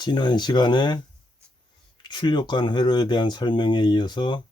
지난 시간에 출력관 회로에 대한 설명에 이어서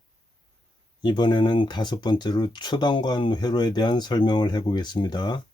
이번에는 다섯 번째로 초단관 회로에 대한 설명을 해 보겠습니다.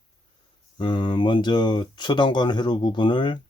어, 먼저 초단관 회로 부분을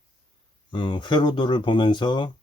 어, 회로도를 보면서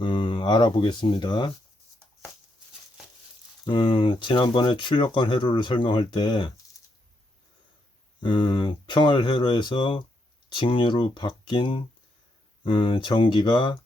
어, 알아보겠습니다. 어, 지난번에 출력관 회로를 설명할 때 어, 평활 회로에서 직류로 바뀐 어, 전기가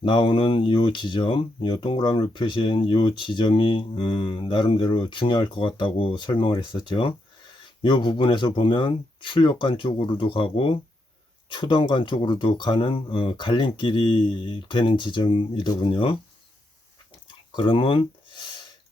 나오는 요 지점, 요 동그라미로 표시한 요 지점이 음, 나름대로 중요할 것 같다고 설명을 했었죠. 요 부분에서 보면 출력관 쪽으로도 가고 초단관 쪽으로도 가는 어, 갈림길이 되는 지점이더군요. 그러면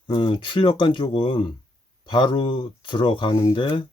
어, 출력관 쪽은 바로 들어가는데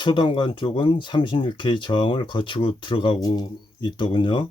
초단관 쪽은 36K 저항을 거치고 들어가고 있더군요.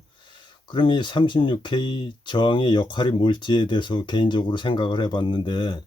그럼 이 36K 저항의 역할이 뭘지에 대해서 개인적으로 생각을 해봤는데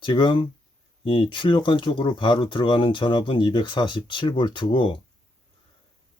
지금 이 출력관 쪽으로 바로 들어가는 전압은 247V고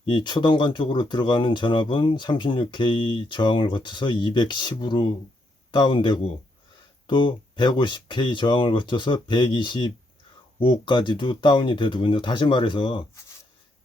이 초단관 쪽으로 들어가는 전압은 36K 저항을 거쳐서 210으로 다운되고 또 150K 저항을 거쳐서 125까지도 다운이 되더군요. 다시 말해서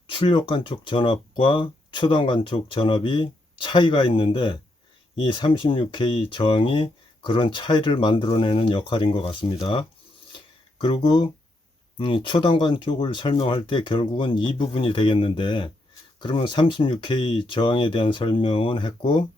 출력관 쪽 전압과 초단관 쪽 전압이 차이가 있는데 이 36K 저항이 그런 차이를 만들어내는 역할인 것 같습니다. 그리고 음, 초단관 쪽을 설명할 때 결국은 이 부분이 되겠는데 그러면 36K 저항에 대한 설명은 했고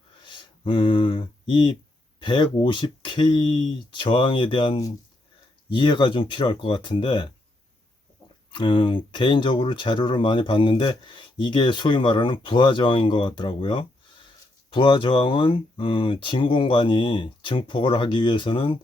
음, 이 150K 저항에 대한 이해가 좀 필요할 것 같은데 음, 개인적으로 자료를 많이 봤는데 이게 소위 말하는 부하 저항인 것 같더라고요. 부하 저항은 음, 진공관이 증폭을 하기 위해서는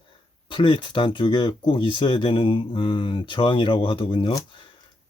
플레이트 단쪽에 꼭 있어야 되는 음, 저항이라고 하더군요.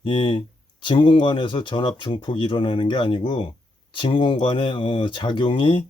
이 진공관에서 전압 증폭이 일어나는 게 아니고 진공관의 어, 작용이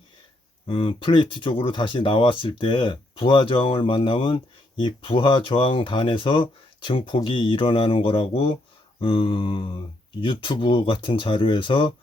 음, 플레이트 쪽으로 다시 나왔을 때 부하 저항을 만나면 이 부하 저항단에서 증폭이 일어나는 거라고 음, 유튜브 같은 자료에서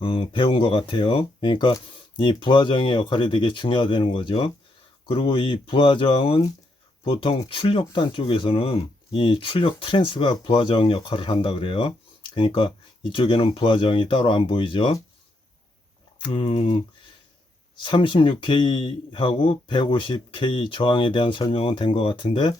어, 배운 것 같아요. 그러니까 이 부하 저항의 역할이 되게 중요하다는 거죠. 그리고 이 부하 저항은 보통 출력단 쪽에서는 이 출력 트랜스가 부하 저항 역할을 한다 그래요. 그러니까 이쪽에는 부하 저항이 따로 안 보이죠. 음, 36K하고 150K 저항에 대한 설명은 된 것 같은데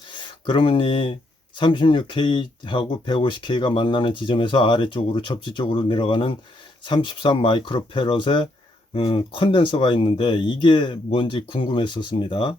그러면 이 36K하고 150K가 만나는 지점에서 아래쪽으로 접지 쪽으로 내려가는 33 마이크로페럿의 음, 컨덴서가 있는데 이게 뭔지 궁금했었습니다.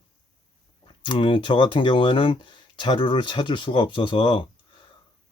음, 저 같은 경우에는 자료를 찾을 수가 없어서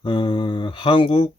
음, 한국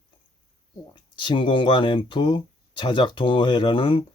진공관 앰프 자작 동호회라는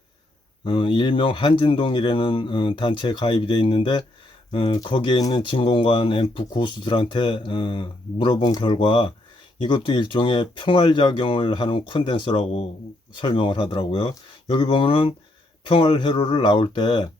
어, 일명 한진동이라는 어, 단체에 가입이 되어 있는데 어, 거기에 있는 진공관 앰프 고수들한테 어, 물어본 결과 이것도 일종의 평활작용을 하는 콘덴서라고 설명을 하더라고요. 여기 보면은 평활 회로를 나올 때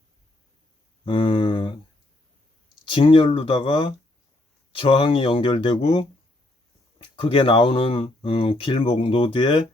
어, 직렬로다가 저항이 연결되고 그게 나오는 어, 길목 노드에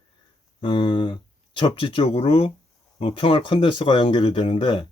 어, 접지 쪽으로 어, 평활 컨덴서가 연결이 되는데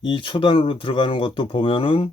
이 초단으로 들어가는 것도 보면은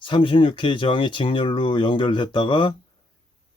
36K 저항이 직렬로 연결됐다가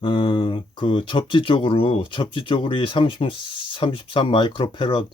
어, 그 접지 쪽으로 접지 쪽으로 이 30, 33 마이크로 페럿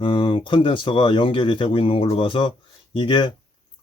어, 콘덴서가 연결이 되고 있는 걸로 봐서 이게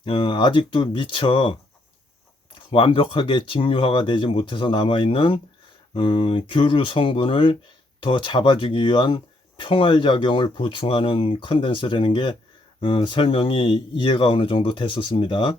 어, 아직도 미처 완벽하게 직류화가 되지 못해서 남아있는 어, 교류 성분을 더 잡아주기 위한 평활작용을 보충하는 컨덴서라는 게 어, 설명이 이해가 어느 정도 됐었습니다.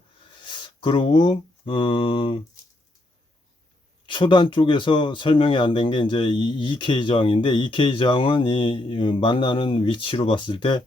그리고 어, 초단 쪽에서 설명이 안 된 게 이제 이 EK 저항인데 EK 저항은 이 만나는 위치로 봤을 때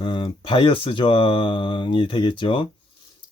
어, 바이어스 저항이 되겠죠.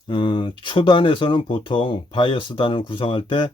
어, 초단에서는 보통 바이어스 단을 구성할 때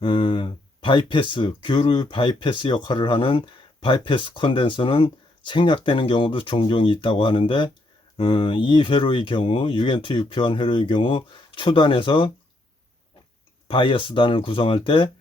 어, 바이패스 교류 바이패스 역할을 하는 바이패스 컨덴서는 생략되는 경우도 종종 있다고 하는데 어, 이 회로의 경우 6N2 6표한 회로의 경우 초단에서 바이어스 단을 구성할 때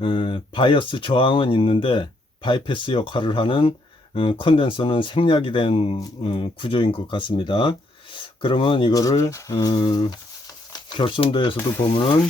어, 바이어스 저항은 있는데 바이패스 역할을 하는 어, 컨덴서는 생략이 된 어, 구조인 것 같습니다. 그러면 이거를 어, 결손도에서도 보면은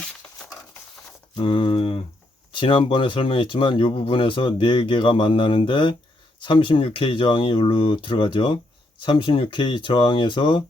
어, 지난번에 설명했지만 이 부분에서 4개가 만나는데 36K 저항이 여기로 들어가죠. 36K 저항에서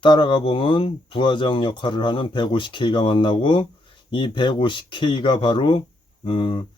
따라가 보면 부하장 역할을 하는 150K가 만나고 이 150K가 바로 음,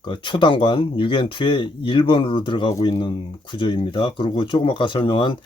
그 초당관 6N2의 1번으로 들어가고 있는 구조입니다. 그리고 조금 아까 설명한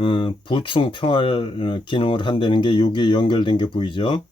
음, 보충 평활 어, 기능을 한다는 게 여기 연결된 게 보이죠.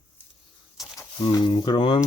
음, 그러면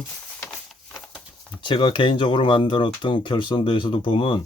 제가 개인적으로 만들었던 결선도에서도 보면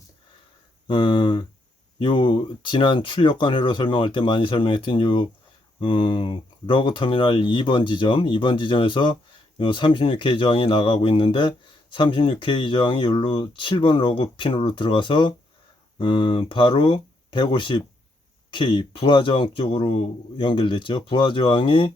음, 요 지난 출력관 회로 설명할 때 많이 설명했던 요 음, 러그 터미널 2번 지점 2번 지점에서 요 36K 저항이 나가고 있는데 36K 저항이 여기로 7번 러그 핀으로 들어가서 음, 바로 150K 부하 저항 쪽으로 연결됐죠. 부하 저항이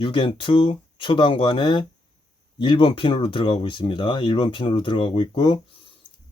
6N2 초단관에 1번 핀으로 들어가고 있습니다. 1번 핀으로 들어가고 있고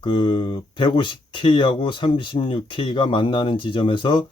그 150K하고 36K가 만나는 지점에서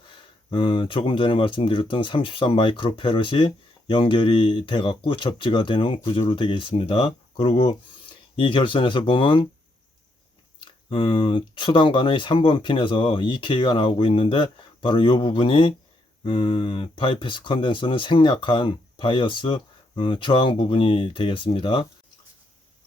어, 조금 전에 말씀드렸던 33 마이크로 페럿이 연결이 돼 갖고 접지가 되는 구조로 되어 있습니다. 그리고 이 결선에서 보면 어, 초단관의 3번 핀에서 2K가 나오고 있는데 바로 이 부분이 음, 바이패스 컨덴서는 생략한 바이어스 어, 저항 부분이 되겠습니다.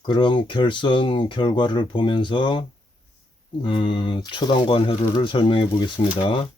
그럼 결선 결과를 보면서 음, 초단관 회로를 설명해 보겠습니다.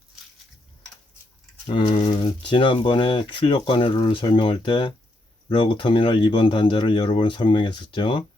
음, 지난번에 출력관 회로를 설명할 때 러그 터미널 2번 단자를 여러 번 설명했었죠.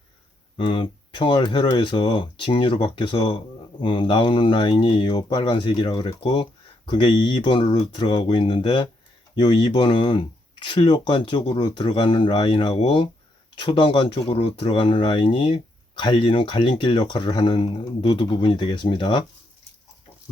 어, 평활 회로에서 직류로 바뀌어서 어, 나오는 라인이 이 빨간색이라 그랬고 그게 2번으로 들어가고 있는데 이 2번은 출력관 쪽으로 들어가는 라인하고 초단관 쪽으로 들어가는 라인이 갈리는 갈림길 역할을 하는 노드 부분이 되겠습니다.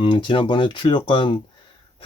음, 지난번에 출력관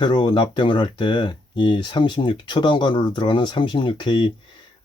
회로 납땜을 할 때 이 36 초단관으로 들어가는 36K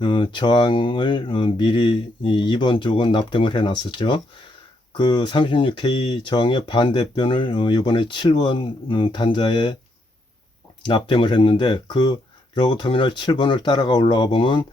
어, 저항을 어, 미리 이 2번 쪽은 납땜을 해 놨었죠. 그 36K 저항의 반대편을 어, 이번에 7번 음, 단자에 납땜을 했는데 그 러그 터미널 7번을 따라가 올라가 보면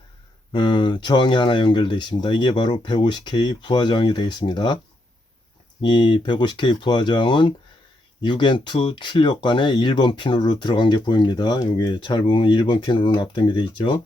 어, 저항이 하나 연결되어 있습니다. 이게 바로 150K 부하 저항이 되겠습니다. 이 150K 부하 저항은 6N2 출력관에 1번 핀으로 들어간 게 보입니다. 여기 잘 보면 1번 핀으로 납땜이 되어 있죠.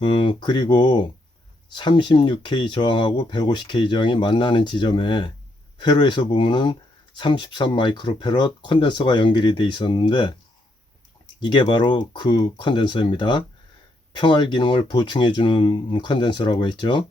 어, 그리고 36K 저항하고 150K 저항이 만나는 지점에 회로에서 보면은 33 마이크로페럿 컨덴서가 연결이 돼 있었는데 이게 바로 그 컨덴서입니다. 평활 기능을 보충해 주는 컨덴서라고 했죠.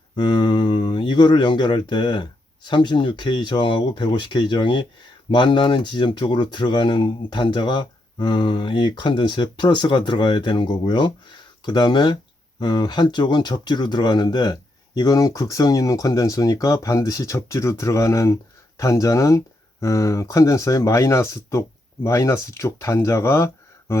음, 이거를 연결할 때 36K 저항하고 150K 저항이 만나는 지점 쪽으로 들어가는 단자가 어, 이 컨덴서에 플러스가 들어가야 되는 거고요. 그 다음에 어, 한쪽은 접지로 들어가는데 이거는 극성 있는 컨덴서니까 반드시 접지로 들어가는 단자는 어, 컨덴서의 마이너스 쪽 마이너스 쪽 단자가 어,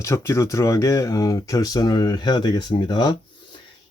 접지로 들어가게 어, 결선을 해야 되겠습니다.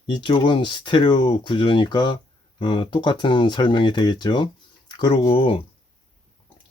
이쪽은 스테레오 구조니까 어, 똑같은 설명이 되겠죠. 그리고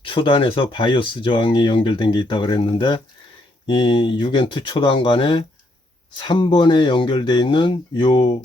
초단에서 바이오스 저항이 연결된 게 있다 그랬는데 이 6N2 초단 간에 3번에 연결되어 있는 요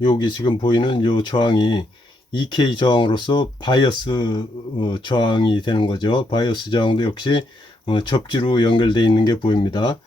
여기 지금 보이는 요 저항이 EK 저항으로서 바이오스 어, 저항이 되는 거죠. 바이오스 저항도 역시 어, 접지로 연결되어 있는 게 보입니다.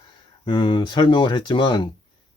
어, 설명을 했지만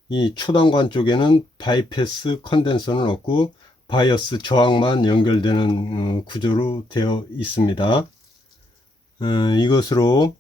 이 초단관 쪽에는 바이패스 컨덴서는 없고 바이오스 저항만 연결되는 어, 구조로 되어 있습니다. 어, 이것으로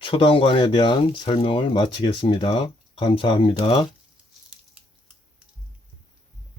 초단관에 대한 설명을 마치겠습니다. 감사합니다.